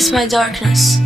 Kiss my darkness,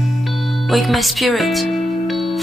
wake my spirit,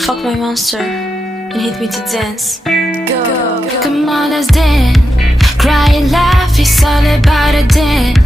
fuck my monster, and hit me to dance. Go, go. Come on, let's dance. Cry and laugh, it's all about a dance.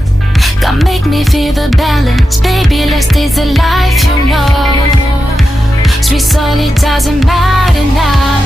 God make me feel the balance. Baby, let's taste the life, you know. Sweet soul, it doesn't matter now.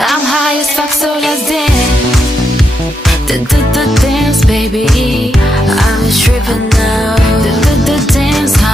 I'm high as fuck, so let's dance. D-d-d-dance, baby. I'm tripping now.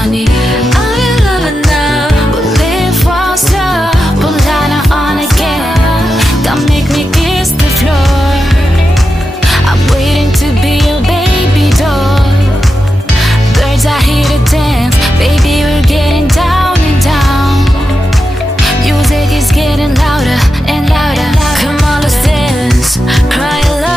D-d-d-dance, honey.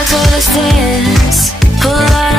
As fuck, so dance. Pull out,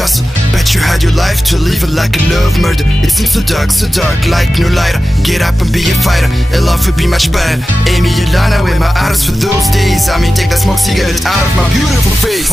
castle. Bet you had your life to live it like a love murder. It seems so dark, so dark, like no light Get up and be a fighter. A love would be much better. Amy Ilana with my arrows for those days. I mean, take that smoke cigarette out of my beautiful face.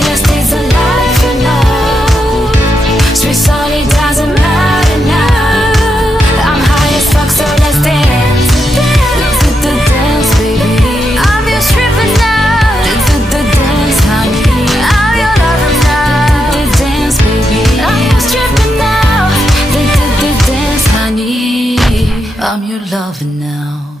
I'm your lover now.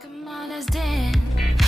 Come on, let's dance.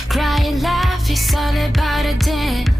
Cry and laugh, it's all about a dance.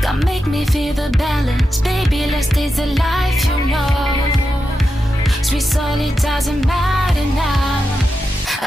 God make me feel the balance. Baby, let's taste the life, you know. Sweet soul, it doesn't matter now.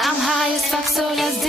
I'm high as fuck, so let's dance.